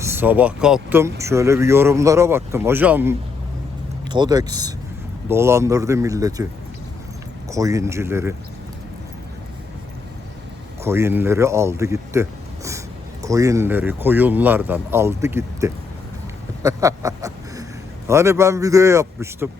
Sabah kalktım şöyle bir yorumlara baktım. Hocam Todex dolandırdı milleti. Coincileri. Coinleri aldı gitti. Coinleri koyunlardan aldı gitti. hani ben video yapmıştım.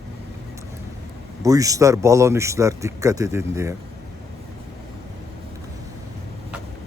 Bu işler balon işler dikkat edin diye.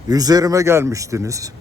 Üzerime gelmiştiniz.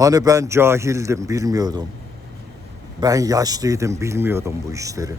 Hani ben cahildim, bilmiyordum. Ben yaşlıydım, bilmiyordum bu işleri.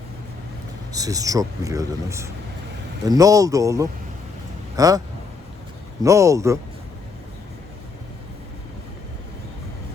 Siz çok biliyordunuz. E ne oldu oğlum? Ha? Ne oldu?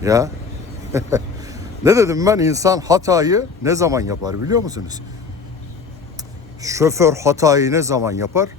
Ya? ne dedim ben? İnsan hatayı ne zaman yapar biliyor musunuz? Şoför hatayı ne zaman yapar?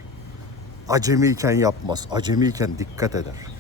Acemiyken yapmaz. Acemiyken dikkat eder.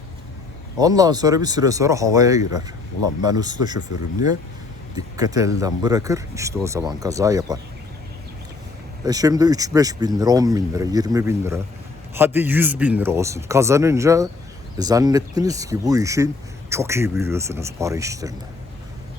Ondan sonra bir süre sonra havaya girer. Ulan ben usta şoförüm diye dikkat elden bırakır. işte o zaman kaza yapar. E şimdi 3-5 bin lira, 10 bin lira, 20 bin lira. Hadi 100 bin lira olsun. Kazanınca zannettiniz ki bu işin çok iyi biliyorsunuz para işlerini.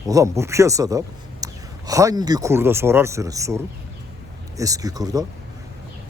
Ulan bu piyasada hangi kurda sorarsanız sorun eski kurda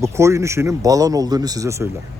bu koyun işinin balon olduğunu size söyler.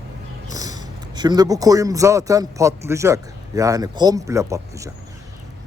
Şimdi bu koyun zaten patlayacak. Yani komple patlayacak.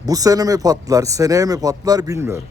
Bu sene mi patlar, seneye mi patlar bilmiyorum.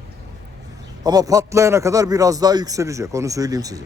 Ama patlayana kadar biraz daha yükselecek. Onu söyleyeyim size.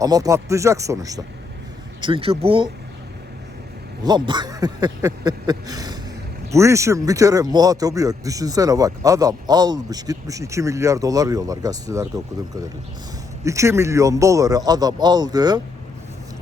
Ama patlayacak sonuçta. Çünkü bu Ulan bu... işin bir kere muhatabı yok. Düşünsene bak adam almış gitmiş 2 milyar dolar diyorlar gazetelerde okuduğum kadarıyla. 2 milyon doları adam aldı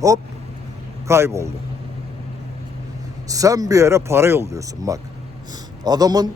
hop kayboldu. Sen bir yere para yolluyorsun bak. Adamın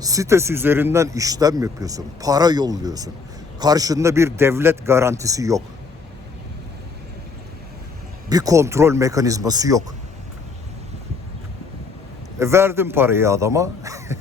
sitesi üzerinden işlem yapıyorsun. Para yolluyorsun. Karşında bir devlet garantisi yok. Bir kontrol mekanizması yok. E verdim parayı adama.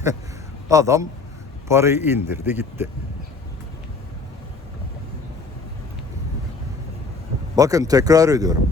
Adam parayı indirdi gitti. Bakın tekrar ediyorum.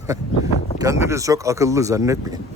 Kendinizi çok akıllı zannetmeyin.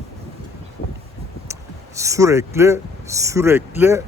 Sürekli sürekli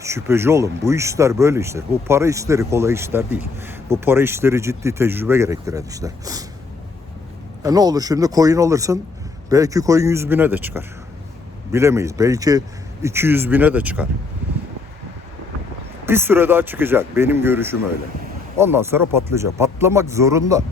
şüpheci olun. Bu işler böyle işler. Bu para işleri kolay işler değil. Bu para işleri ciddi tecrübe gerektiren işler. E ne olur şimdi coin alırsın. Belki coin 100 bine de çıkar. Bilemeyiz. Belki 200 bine de çıkar. Bir süre daha çıkacak. Benim görüşüm öyle. Ondan sonra patlayacak. Patlamak zorunda.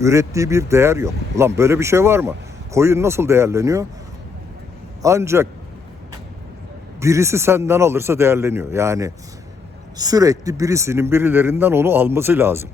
Ürettiği bir değer yok. Ulan böyle bir şey var mı? Coin nasıl değerleniyor? Ancak birisi senden alırsa değerleniyor. Yani sürekli birisinin birilerinden onu alması lazım.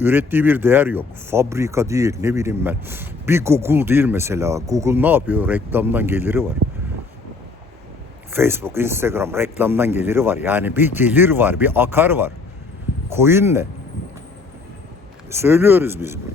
Ürettiği bir değer yok. Fabrika değil ne bileyim ben. Bir Google değil mesela. Google ne yapıyor? Reklamdan geliri var. Facebook, Instagram reklamdan geliri var. Yani bir gelir var, bir akar var. Coin ne? Söylüyoruz biz bunu.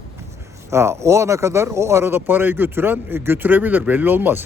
Ha, o ana kadar o arada parayı götüren e, götürebilir belli olmaz.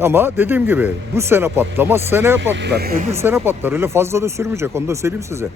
Ama dediğim gibi bu sene patlamaz seneye patlar. Öbür sene patlar. Öyle fazla da sürmeyecek onu da söyleyeyim size.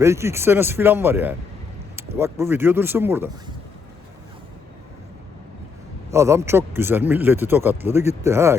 Belki iki senesi falan var yani. Bak bu video dursun burada. Adam çok güzel milleti tokatladı gitti. Ha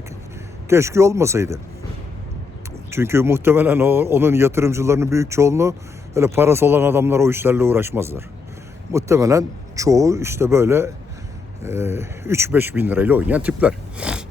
keşke olmasaydı. Çünkü muhtemelen o, onun yatırımcılarının büyük çoğunluğu öyle parası olan adamlar o işlerle uğraşmazlar. Muhtemelen çoğu işte böyle e, 3-5 bin lirayla oynayan tipler.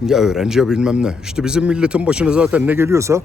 Ya öğrenci ya bilmem ne. İşte bizim milletin başına zaten ne geliyorsa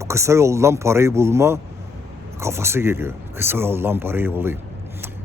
bu kısa yoldan parayı bulma kafası geliyor. Kısa yoldan parayı bulayım.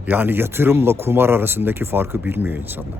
Yani yatırımla kumar arasındaki farkı bilmiyor insanlar.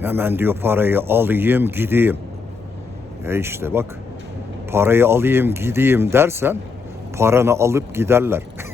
Hemen diyor parayı alayım gideyim. E işte bak parayı alayım gideyim dersen paranı alıp giderler.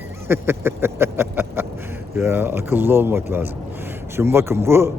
ya akıllı olmak lazım. Şimdi bakın bu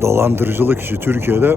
dolandırıcılık işi Türkiye'de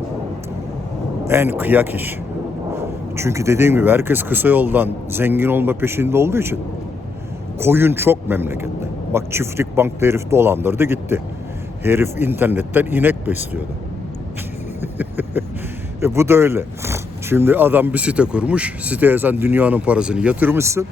en kıyak iş. Çünkü dediğim gibi herkes kısa yoldan zengin olma peşinde olduğu için koyun çok memlekette. Bak çiftlik bankta herif dolandırdı gitti. Herif internetten inek besliyordu. e bu da öyle. Şimdi adam bir site kurmuş. Siteye sen dünyanın parasını yatırmışsın.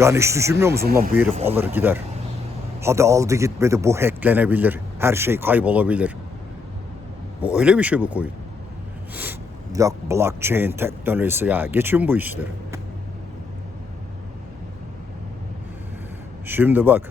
Yani hiç düşünmüyor musun lan bu herif alır gider. Hadi aldı gitmedi bu hacklenebilir. Her şey kaybolabilir. Bu öyle bir şey bu coin. Yok blockchain teknolojisi ya geçin bu işleri. Şimdi bak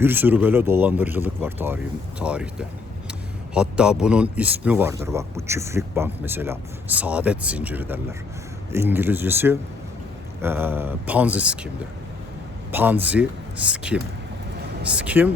bir sürü böyle dolandırıcılık var tarihin, tarihte. Hatta bunun ismi vardır bak bu çiftlik bank mesela. Saadet zinciri derler. İngilizcesi eee Ponzi scheme'dir. Ponzi scheme. Scheme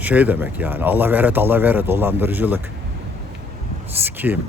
şey demek yani alavere dalavere dolandırıcılık. Scheme.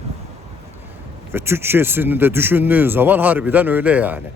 Ve Türkçesini de düşündüğün zaman harbiden öyle yani.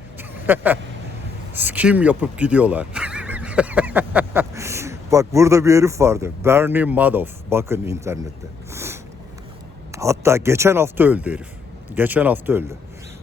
Skim yapıp gidiyorlar. Bak burada bir herif vardı. Bernie Madoff. Bakın internette. Hatta geçen hafta öldü herif. Geçen hafta öldü.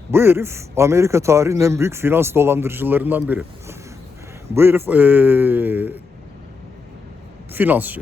Bu herif Amerika tarihinin en büyük finans dolandırıcılarından biri. Bu herif eee, finansçı.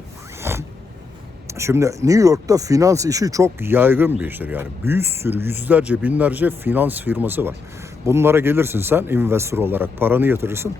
Şimdi New York'ta finans işi çok yaygın bir iştir yani. Bir sürü yüzlerce binlerce finans firması var. Bunlara gelirsin sen investor olarak paranı yatırırsın.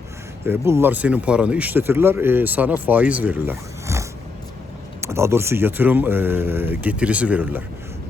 Bunlar senin paranı işletirler, sana faiz verirler. Daha doğrusu yatırım getirisi verirler.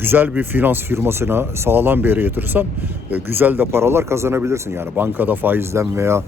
Güzel bir finans firmasına sağlam bir yere yatırırsan e, güzel de paralar kazanabilirsin. Yani bankada faizden veya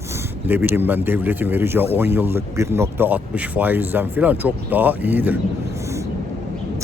ne bileyim ben devletin vereceği 10 yıllık 1.60 faizden falan çok daha iyidir.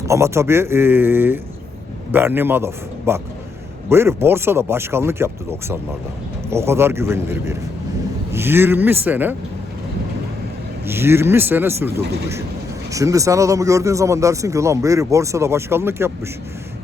Ama tabii e, Bernie Madoff bak bu herif borsada başkanlık yaptı 90'larda. O kadar güvenilir bir herif. 20 sene 20 sene sürdürdü bu işi. Şimdi sen adamı gördüğün zaman dersin ki lan bu herif borsada başkanlık yapmış.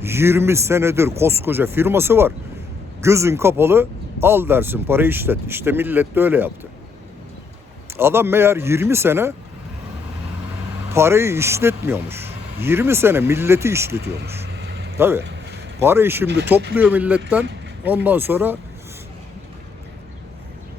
20 senedir koskoca firması var. Gözün kapalı al dersin parayı işlet. İşte millet de öyle yaptı. Adam meğer 20 sene parayı işletmiyormuş. 20 sene milleti işletiyormuş. Tabii. Parayı şimdi topluyor milletten. Ondan sonra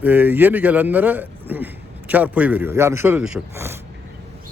e, yeni gelenlere kar payı veriyor. Yani şöyle düşün.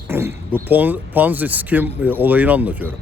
Bu Pon- Ponzi scheme e, olayını anlatıyorum.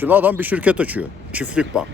Şimdi adam bir şirket açıyor. Çiftlik bank.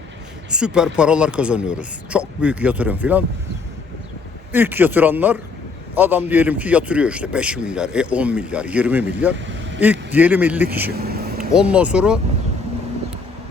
Süper paralar kazanıyoruz. Çok büyük yatırım filan. İlk yatıranlar adam diyelim ki yatırıyor işte 5 milyar, e 10 milyar, 20 milyar. İlk diyelim 50 kişi. Ondan sonra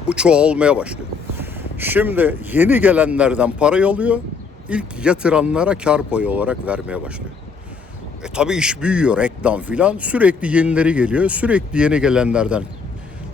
bu çoğalmaya başlıyor. Şimdi yeni gelenlerden parayı alıyor. İlk yatıranlara kar payı olarak vermeye başlıyor. E tabi iş büyüyor reklam filan. Sürekli yenileri geliyor. Sürekli yeni gelenlerden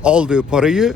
aldığı parayı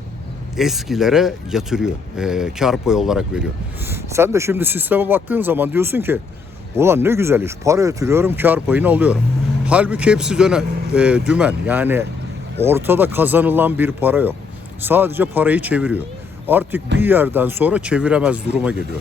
eskilere yatırıyor. E, kar payı olarak veriyor. Sen de şimdi sisteme baktığın zaman diyorsun ki ulan ne güzel iş para yatırıyorum kar payını alıyorum. Halbuki hepsi döne, e, dümen yani ortada kazanılan bir para yok. Sadece parayı çeviriyor. Artık bir yerden sonra çeviremez duruma geliyor.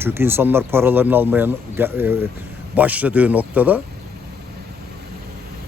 Çünkü insanlar paralarını almaya e, başladığı noktada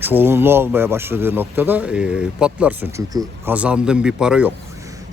çoğunluğu almaya başladığı noktada e, patlarsın. Çünkü kazandığın bir para yok.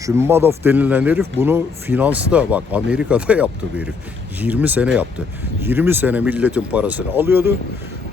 Şimdi Madoff denilen herif bunu finansta bak Amerika'da yaptı bir herif. 20 sene yaptı. 20 sene milletin parasını alıyordu.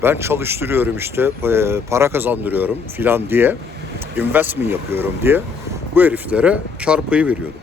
Ben çalıştırıyorum işte e, para kazandırıyorum filan diye investment yapıyorum diye bu heriflere kar payı veriyordu.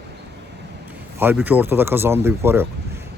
Halbuki ortada kazandığı bir para yok.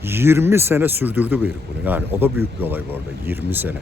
20 sene sürdürdü bu herif bunu. Yani o da büyük bir olay bu arada. 20 sene.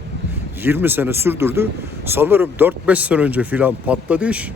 20 sene sürdürdü. Sanırım 4-5 sene önce filan patladı iş.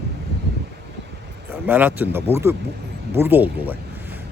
Manhattan'da burada bu- burada oldu olay.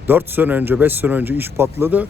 4 sene önce 5 sene önce iş patladı.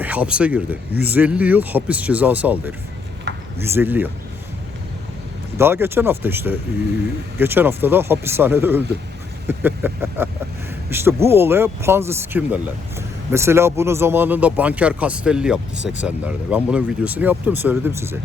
E, hapse girdi. 150 yıl hapis cezası aldı herif. 150 yıl. Daha geçen hafta işte e, geçen hafta da hapishanede öldü. İşte bu olaya Ponzi scheme derler. Mesela bunu zamanında Banker Castelli yaptı 80'lerde. Ben bunun videosunu yaptım söyledim size.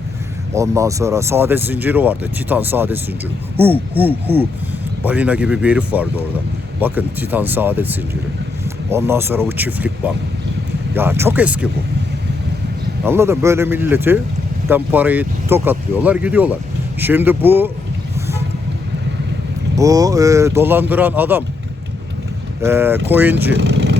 Ondan sonra saadet zinciri vardı. Titan saadet zinciri. Hu hu hu. Balina gibi bir herif vardı orada. Bakın Titan saadet zinciri. Ondan sonra bu çiftlik bank. Ya çok eski bu. Anladın? Böyle milleti parayı tokatlıyorlar gidiyorlar. Şimdi bu bu e, dolandıran adam e, coinci.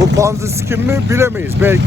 Bu Ponzi scheme mi bilemeyiz. Belki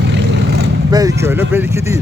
belki öyle belki değil.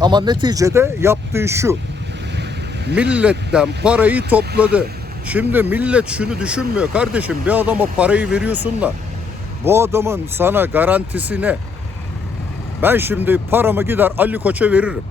Ama neticede yaptığı şu. Milletten parayı topladı. Şimdi millet şunu düşünmüyor kardeşim bir adama parayı veriyorsun da bu adamın sana garantisi ne? Ben şimdi paramı gider Ali Koç'a veririm.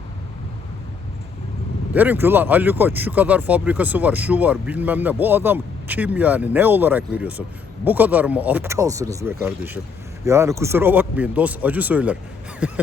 Derim ki ulan Ali Koç şu kadar fabrikası var, şu var bilmem ne. Bu adam Kim yani? Ne olarak veriyorsun? Bu kadar mı aptalsınız be kardeşim? Yani kusura bakmayın dost acı söyler.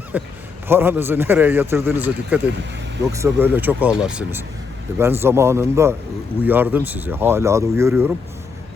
Paranızı nereye yatırdığınıza dikkat edin. Yoksa böyle çok ağlarsınız. E Ben zamanında uyardım sizi. Hala da uyarıyorum.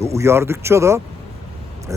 E Uyardıkça da e,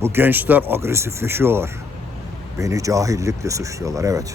bu gençler agresifleşiyorlar. Beni cahillikle suçluyorlar. Evet.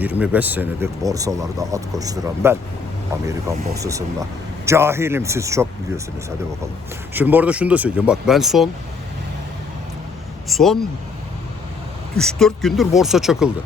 25 senedir borsalarda at koşturan ben Amerikan borsasında cahilim siz çok biliyorsunuz hadi bakalım. Şimdi bu arada şunu da söyleyeyim bak ben son son 3-4 gündür borsa çakıldı.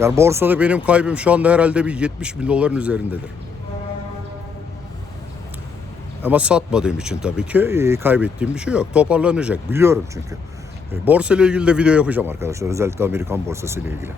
Yani borsada benim kaybım şu anda herhalde bir 70 bin doların üzerindedir. Ama satmadığım için tabii ki e, kaybettiğim bir şey yok. Toparlanacak biliyorum çünkü. E, Borsa ile ilgili de video yapacağım arkadaşlar. Özellikle Amerikan borsası ile ilgili.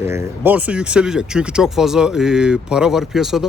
E, borsa yükselecek. Çünkü çok fazla e, para var piyasada.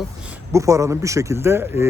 Bu paranın bir şekilde e,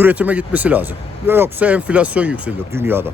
üretime gitmesi lazım. Yoksa enflasyon yükselir dünyada.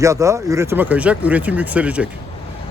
Ya da üretime kayacak, üretim yükselecek.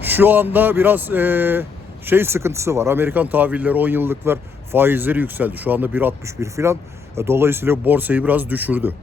Şu anda biraz e, şey sıkıntısı var. Amerikan tahvilleri 10 yıllıklar faizleri yükseldi. Şu anda 1.61 falan. E, Dolayısıyla borsayı biraz düşürdü.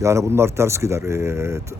Yani bunlar ters gider. E, t-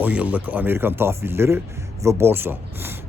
10 yıllık Amerikan tahvilleri ve borsa.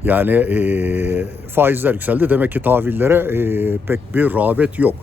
Yani e, faizler yükseldi. Demek ki tahvillere e, pek bir rağbet yok.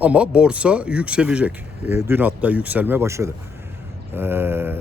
Ama borsa yükselecek. E, dün hatta yükselmeye başladı. Ee,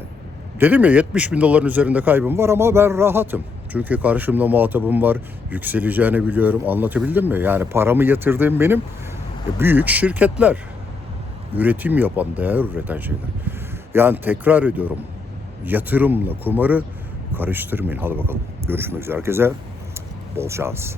dedim ya 70 bin doların üzerinde kaybım var ama ben rahatım. Çünkü karşımda muhatabım var. Yükseleceğini biliyorum. Anlatabildim mi? Yani paramı yatırdığım benim e, büyük şirketler. Üretim yapan, değer üreten şeyler. Yani tekrar ediyorum. Yatırımla kumarı karıştırmayın. Hadi bakalım. Görüşmek üzere herkese. Bol şans.